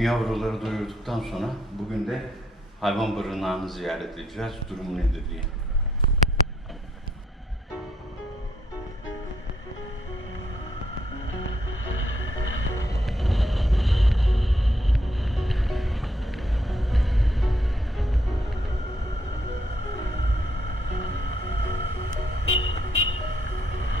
Yavruları doyurduktan sonra bugün de hayvan barınağını ziyaret edeceğiz. Durum nedir diye.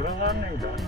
Buralar ne lan?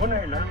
Bu ne lan?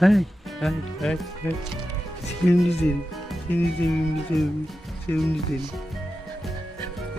Ay, ay, ay, ay. Sevimli seni. Seni sevimli, sevimli, sevimli seni.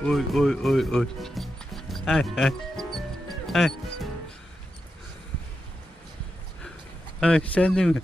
Oy, oy, oy, oy. Ay, ay. Ay. Ay, sen de mi?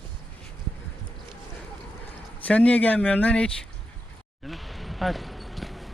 Sen niye gelmiyorsun lan hiç? Hadi.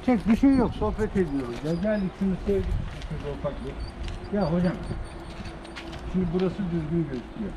Çek bir şey yok, sohbet ediyoruz. Ya geldik şunu sevdik. Şurada ufak. Ya hocam, şimdi burası düzgün gözüküyor.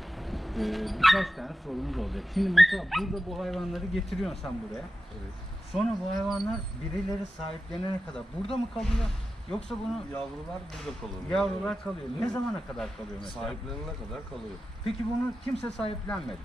Birkaç tane sorumuz olacak. Şimdi mesela burada bu hayvanları getiriyorsun sen buraya. Evet. Sonra bu hayvanlar birileri sahiplenene kadar burada mı kalıyor? Yoksa bunu Yavrular burada kalıyor. yavrular kalıyor. Ne zamana kadar kalıyor mesela? Sahiplerine kadar kalıyor. Peki bunu kimse sahiplenmedi.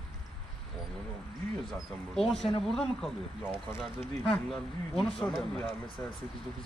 Büyüyor zaten burada. 10 sene burada mı kalıyor? Ya o kadar da değil. Heh, Bunlar büyüdüğü onu zaman ben. ya mesela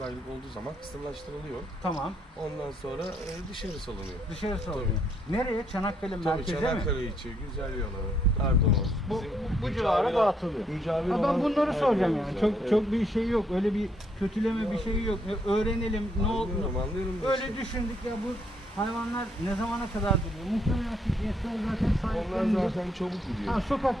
8-9 aylık olduğu zaman kısırlaştırılıyor. Tamam. Ondan sonra e, dışarı salınıyor. Dışarı salıyor. Nereye? Çanakkale Tabii merkeze mi? Çanakkale içi, Güzel Yalı, Erdoğan. Bu, bizim bu civara dağıtılıyor. Ha, ben olan bunları her soracağım yerimiz yani. var. Çok Evet. çok bir şey yok. Öyle bir kötüleme bir şey yok. E, Öğrenelim ne oldu? Anlıyorum, anlıyorum. da Öyle işte. düşündük ya bu hayvanlar ne zamana kadar duruyor? Muhtemelen siz gençler zaten Onlar sahiplenince zaten çabuk gidiyor. ha, sokak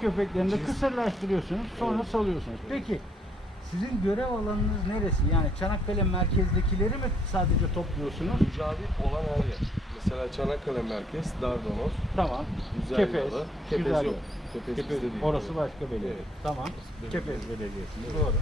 köpeklerinde Cins- kısırlaştırıyorsunuz sonra Evet. salıyorsunuz. Peki sizin görev alanınız neresi? Yani Çanakkale merkezdekileri mi sadece topluyorsunuz? Mücavir olan her yer. Mesela Çanakkale Merkez, Dardanos, Tamam. Güzel Kepez, Yalı. Kepez Güzel yok. Yalı. Kepez, Kepez, bizde değil. orası başka belediye. Evet. Tamam. Kepez Belediyesi'nde Evet. doğru.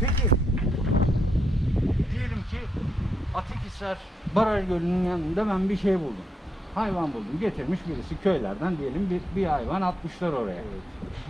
Peki diyelim ki Atikhisar Baraj Gölü'nün yanında ben bir şey buldum. Hayvan buldum. Getirmiş birisi köylerden diyelim bir, bir hayvan atmışlar oraya. Evet.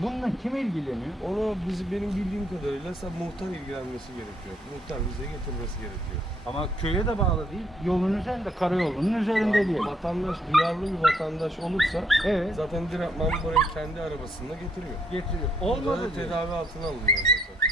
Bununla kim ilgileniyor? Onu bizi benim bildiğim kadarıyla sen muhtar ilgilenmesi gerekiyor. Muhtar bize getirmesi gerekiyor. Ama köye de bağlı değil. Yolun üzerinde, karayolunun üzerinde diyelim. Vatandaş, duyarlı bir vatandaş olursa Evet. zaten direktman burayı kendi arabasında getiriyor. Getiriyor. Olmadı Olmadı diyor. tedavi altına alınıyor zaten.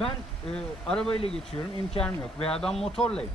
Ben e, arabayla geçiyorum, imkanım yok. Veya ben motorlayım.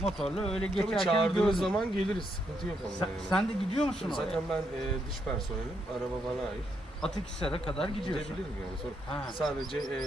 Motorla öyle Tabii geçerken çağırdığınız gördüm. zaman geliriz. Sıkıntı yok Sen, yani. sen de gidiyor musun oraya? Zaten ben e, dış personelim. Araba bana ait. Atikhisar'a kadar gidiyorsun. Gidebilirim yani. Sonra Ha. sadece e,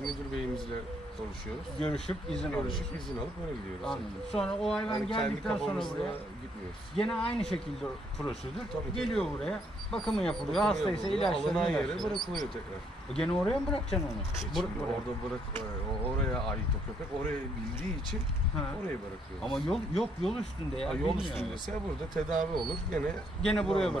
müdür beyimizle konuşuyoruz. Görüşüp izin Görüşüp alıyorsun. izin alıp öyle gidiyoruz. Anladım. Sonra o hayvan Yani kendi geldikten sonra kafamızla buraya gitmiyoruz. gene aynı şekilde prosedür. Tabii, tabii. Geliyor buraya. Bakımı yapılıyor. Bakımı Hastaysa yapılıyor, ilaçlarını Alınan yere ilaçlıyor. bırakılıyor tekrar. E Gene oraya mı bırakacaksın onu? E Bur- şimdi buraya. orada bırak, e, o- oraya ait o köpek. Orayı bildiği için Ha. oraya bırakıyoruz. Ama yol yok yol üstünde ya. Ha, yol bilmiyorum. üstündeyse burada tedavi olur. Gene Gene buraya normal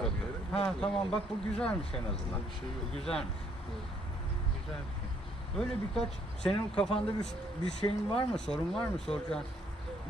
bırakıyor. yere Ha bırakılıyor. tamam bak bu güzelmiş en azından. Bir şey yok. Bu güzelmiş. Evet. Bir. Böyle birkaç senin kafanda bir bir şeyin var mı? Sorun var mı soracağın?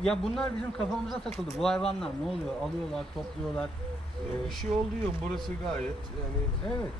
Ya bunlar bizim kafamıza takıldı. Bu hayvanlar ne oluyor? Alıyorlar, topluyorlar. E, Bir şey oluyor. Burası gayet yani Evet.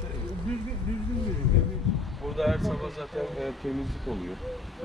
şey. Düzgün düzgün gözüküyor. Burada her sabah zaten e, temizlik oluyor.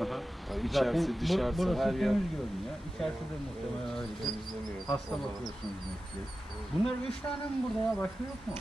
Aha. Yani Zaten içerisi, bu- dışarısı burası her yer temiz görünüyor. İçerisi de muhtemelen Evet, öyle. temizleniyor. Hasta Ondan bakıyorsunuz belki. Bunlar üç tane mi burada ya? Başka yok mu?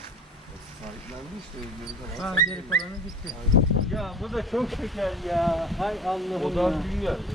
Sahiplendi işte geri kalan. Ha geri kalanı gitti. Aynen. Ya bu da çok şeker ya. Hay Allah'ım O daha ya. dün geldi.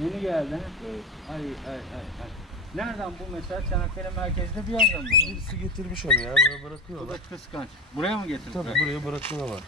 Yeni geldi ha. Evet. Ay ay ay ay. Nereden bu mesela Çanakkale merkezde bir yerden bu. Birisi getirmiş onu ya. Böyle Bu da bırakıyorlar. kıskanç. Buraya mı getirdiler? Tabii buraya bırakıyorlar.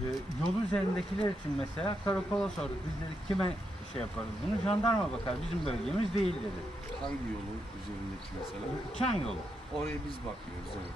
Ee, yol üzerindekiler için mesela karakola sorduk. Biz dedik kime şey yaparız bunu. Jandarma bakar. Bizim bölgemiz değil dedi. Hangi yolun üzerindeki mesela? Çan yolu. Oraya biz bakmıyoruz evet.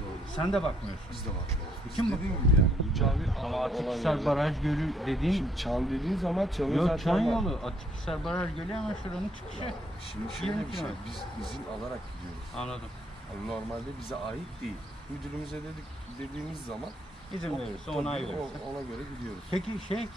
Doğru. Sen de bakmıyorsun. Biz de bakmıyoruz. Biz Kim dediğim gibi yani mücavir Ama Atikhisar. Baraj Gölü dediğin Şimdi çan dediğin zaman çanı Yok zaten Çan var. yolu. Atikhisar Baraj Gölü ama şuranın çıkışı. Şimdi şöyle 20 bir şey, kilometre. biz izin alarak gidiyoruz. Anladım. Yani normalde bize ait değil. Müdürümüze dedik dediğimiz zaman İzin verirse, tabii onay o- verirse. ona göre gidiyoruz. Peki şey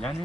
yani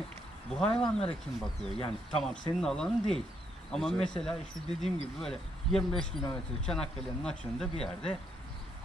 bu hayvanlara kim bakıyor? Yani tamam senin alanın değil. Ama Güzel. mesela işte dediğim gibi böyle 25 kilometre Çanakkale'nin açığında bir yerde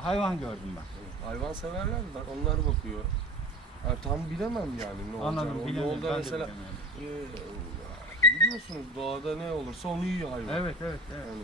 hayvan gördüm ben. Hayvan severler var, onlar bakıyor. Yani tam bilemem yani ne olacağını. Anladım. O Bilemiyorum. yolda ben de mesela e, biliyorsunuz doğada ne olursa onu yiyor hayvan. Evet evet evet. Yani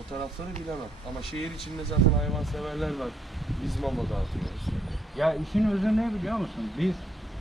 o tarafları bilemem. Ama şehir içinde zaten hayvan severler var. Biz mama dağıtıyoruz. Ya işin özü ne biliyor musun? Biz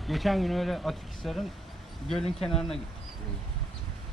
geçen gün öyle Atikhisar'ın gölün kenarına gittik.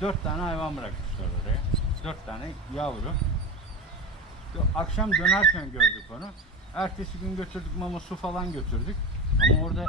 Dört tane hayvan bırakmışlar oraya. Dört tane yavru. Akşam dönerken gördük onu. Ertesi gün götürdük mama su falan götürdük. Ama orada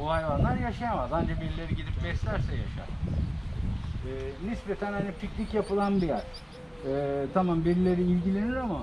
o hayvanlar yaşayamaz. Ancak birileri gidip beslerse yaşar. Ee, nispeten hani piknik yapılan bir yer. Ee, tamam birileri ilgilenir ama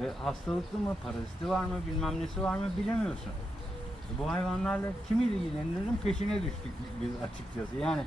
e, hastalıklı mı, paraziti var mı, bilmem nesi var mı bilemiyorsun. E, bu hayvanlarla kim ilgilenirin peşine düştük biz açıkçası. Yani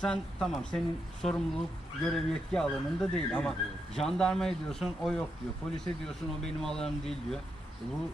sen tamam senin sorumluluk, görev yetki alanında değil ama jandarma diyorsun o yok diyor. Polise diyorsun o benim alanım değil diyor. E, bu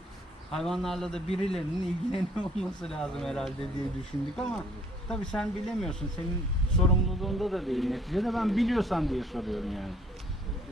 hayvanlarla da birilerinin ilgileniyor olması lazım herhalde diye düşündük ama tabii sen bilemiyorsun. Senin sorumluluğunda da değil neticede. Ben biliyorsan diye soruyorum yani.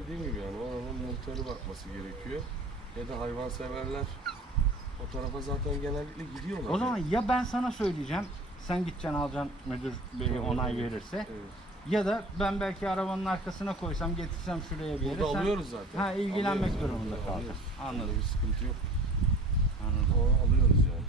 Dediğim gibi yani oranın muhtarı bakması gerekiyor. Ya da hayvan severler o tarafa zaten genellikle gidiyorlar. O zaman ya ben sana söyleyeceğim. Sen gideceksin alacaksın müdür bey onay verirse. Ya da ben belki arabanın arkasına koysam getirsem şuraya bir yere. Burada sen- alıyoruz zaten. Ha ilgilenmek Alıyoruz, durumunda alıyoruz. Anladım. Öyle bir sıkıntı yok. Anladım. Onu alıyoruz yani.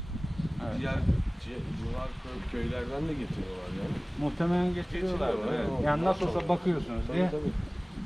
Evet. Diğer ci- civar köy- köylerden de getiriyorlar yani. Muhtemelen getiriyorlar. Getiriyorlar, Evet. evet. Yani nasıl olsa bakıyorsunuz Tabii diye tabii.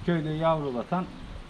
köyde yavrulatan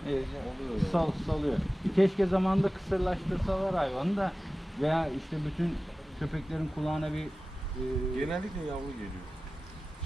e, Oluyor yani. sal, salıyor. Keşke zamanında kısırlaştırsalar hayvanı da veya işte bütün köpeklerin kulağına bir e, Genellikle yavru geliyor.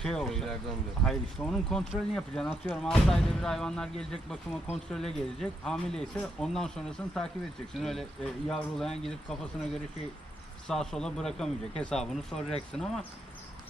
şey olsa. Köylerden de. Hayır işte onun kontrolünü yapacaksın. Atıyorum 6 ayda bir hayvanlar gelecek bakıma kontrole gelecek. Hamileyse ondan sonrasını takip edeceksin. Öyle e, yavrulayan gidip kafasına göre şey sağa sola bırakamayacak. Hesabını soracaksın ama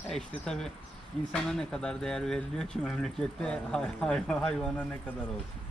e işte tabi insana ne kadar değer veriliyor ki memlekette hay- hay- hayvana ne kadar olsun.